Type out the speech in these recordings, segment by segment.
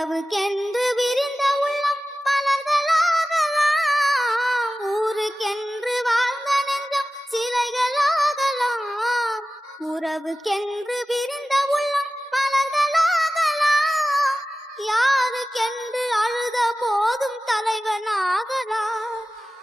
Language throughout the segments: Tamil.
உறவுக்கென்று விரிந்த உள்ளம் பலர்களாகலாம். ஊருக்கென்று வாழ்ந்த நெஞ்சம் சிலைகளாகலாம். உறவுக்கென்று விரிந்த உள்ளம் பலர்களாகலாம். யாருக்கென்று அழுத போதும் தலைவனாகலாம்.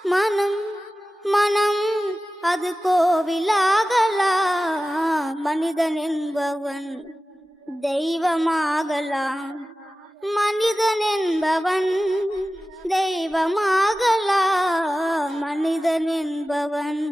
மனம் மனம் அது கோவிலாகலாம். மனிதன் என்பவன் தெய்வமாகலாம். மனிதன் என்பவன் தெய்வமாகலாம் மனிதன் என்பவன்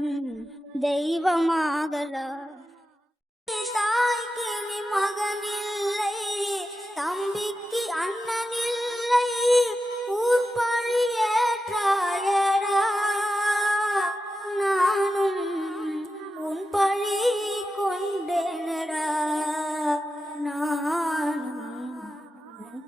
தெய்வமாகலாம் தாய்க்கு மகனில்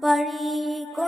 طريق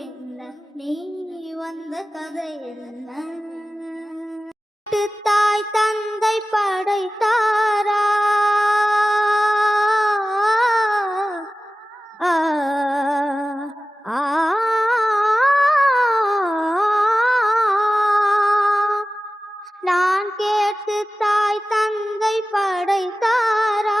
நான் கேட்டு தாய் தந்தை படைத்தாரா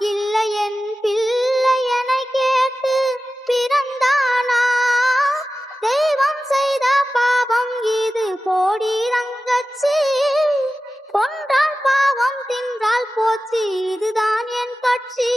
இல்லை என் பிள்ளை என கேட்டு பிறந்தானா? தெய்வம் செய்த பாவம் இது போடி கொன்றால் பாவம் தின்றால் போச்சு இதுதான் என் கட்சி.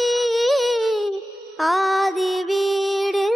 ஆதி வீடு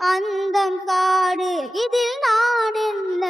அந்தம் காடு இதில் நான் என்ன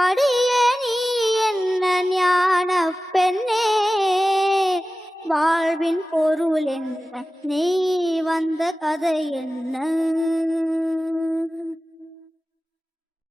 அடி என்ன? நீ வந்த கதை என்ன?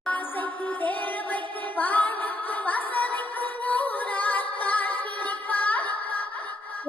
ஆசைக்கு தேவைக்கு வானுக்கு ஊராத்தால் பிடிப்பார்.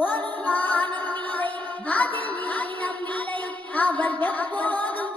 ஒரு மானம் இல்லை அதில் நீளம் இல்லை அவர் எப்போதும்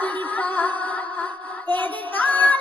பிடிப்பார். எதிர்காலம்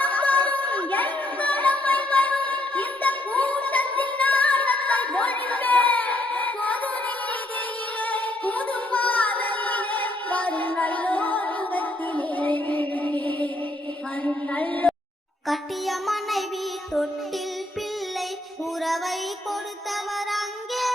கட்டிய மனைவி தொட்டில் பிள்ளை உறவை கொடுத்தவர் அங்கே.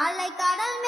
அலை கடல்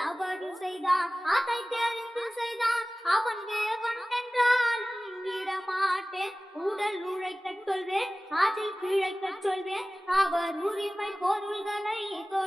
தவறு செய்தான் அதை தெரிந்து செய்தான். அவன் தேவன் என்றால் விட மாட்டேன் உடல் உழைக்க சொல்வேன் ஆற்றில் பிழைக்கச் சொல்வேன். அவர் உரிமை பொருள்களை தொ-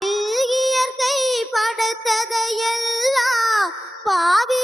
இயற்கை படைத்ததையெல்லாம் பாவி